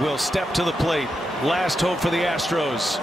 will step to the plate. Last hope for the Astros.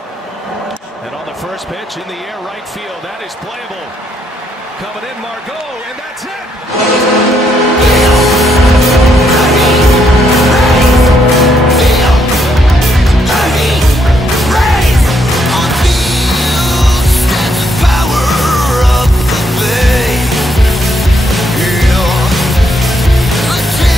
And on the first pitch in the air, right field. That is playable. Coming in, Margot,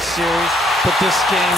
this series, but this game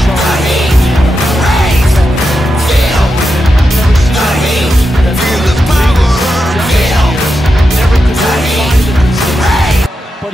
started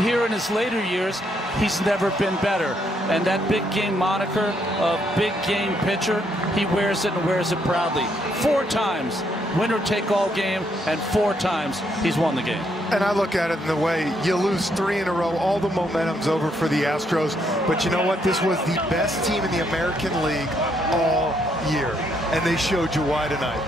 But here in his later years, he's never been better. And that big game moniker of big game pitcher, he wears it and wears it proudly. Four times, winner take all game, and four times he's won the game. And I look at it in the way you lose three in a row, all the momentum's over for the Astros. But you know what? This was the best team in the American League all year. And they showed you why tonight.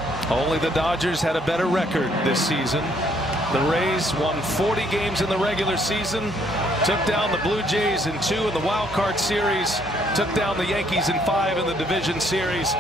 Only the Dodgers had a better record this season. The Rays won 40 games in the regular season, took down the Blue Jays in two in the wild card series, took down the Yankees in five in the division series,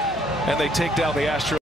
and they take down the Astros.